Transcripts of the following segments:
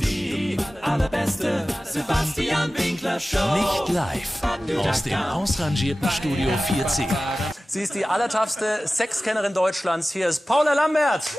Die allerbeste Sebastian Winkler Show. Nicht live aus dem ausrangierten Studio 4C. Sie ist die allertoughste Sexkennerin Deutschlands. Hier ist Paula Lambert.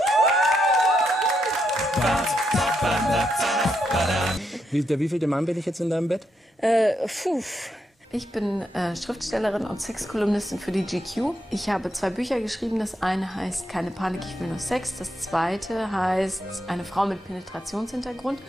Wie, der wievielte Mann bin ich jetzt in deinem Bett? Äh, puh. Ich bin äh, Schriftstellerin und Sexkolumnistin für die GQ. Ich habe zwei Bücher geschrieben. Das eine heißt Keine Panik, ich will nur Sex. Das zweite heißt Eine Frau mit Penetrationshintergrund.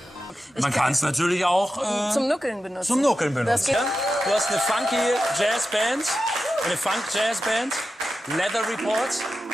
Man kann es natürlich auch äh, Zum Nuckeln benutzen. zum Nuckeln benutzen. Ja? Du hast eine funky Jazzband, eine Funk-Jazzband, Leather Report.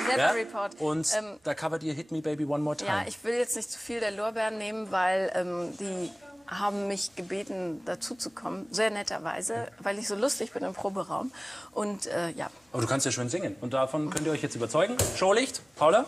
Leather Report. Und Ähm, da covert ihr Hit Me Baby One More Time. Ja, ich will jetzt nicht zu viel der Lorbeeren nehmen, weil ähm, die haben mich gebeten, dazu zu kommen, sehr netterweise, weil ich so lustig bin im Proberaum. Und äh, ja, Aber du kannst ja schön singen. Und davon könnt ihr euch jetzt überzeugen. Showlicht, Paula.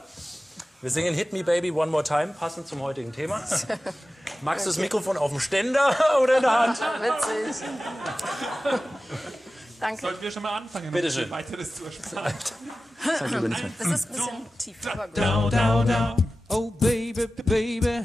Wir singen Hit Me Baby One More Time, passend zum heutigen Thema. Magst du das Mikrofon auf dem Ständer oder in der Hand? witzig. Danke. Sollten wir schon mal anfangen, Bitte schön. weiteres zu ersparen. Mehr. Das ist ein bisschen tief, aber gut. Down, down, down. Oh baby, baby.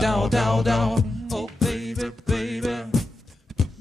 Down, down, down. Oh baby, baby.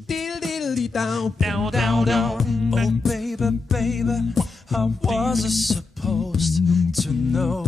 Diddle diddle down. Down, down, down. Oh, baby, baby, how was I supposed to know?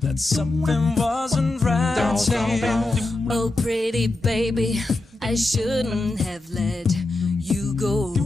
That something wasn't right. here? Oh, pretty baby, I shouldn't have let you go.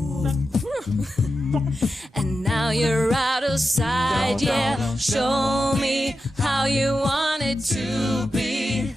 and now you're out of sight, yeah. Show me how you want it to be.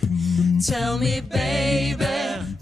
Tell me, baby,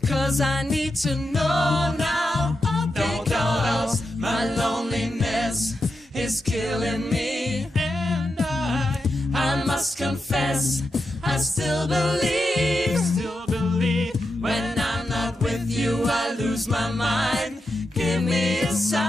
cause I need to know now. Oh, because my loneliness is killing me. And I, I must confess, I still believe. Still believe When I'm not with you, I lose my mind. Give me a sign.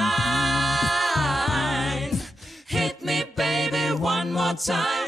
Hit me, baby, one more time.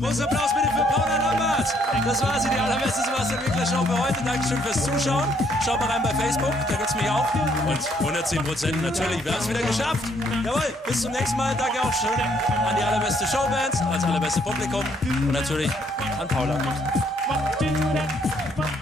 Großer Applaus bitte für Paula Lambert. Das war sie, die allerbeste Sebastian Winkler Show für heute. Dankeschön fürs Zuschauen. Schaut mal rein bei Facebook, da gibt's mich auch. Und 110 Prozent natürlich, wir haben es wieder geschafft. Jawohl, bis zum nächsten Mal. Danke auch schön an die allerbeste Showband, als allerbeste Publikum und natürlich an Paula.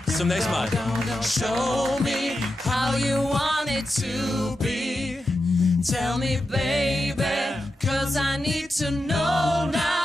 Bis zum nächsten Mal. Show me how you want it to be. Tell me, baby, cause I need to know now.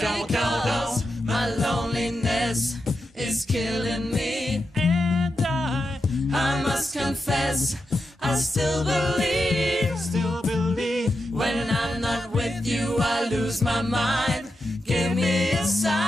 Oh, because my loneliness is killing me. and I I must confess, I still believe. still believe When I'm not with you, I lose my mind. Give me a sign.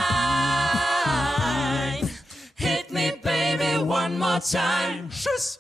Hit me, baby, one more time. Tschüss.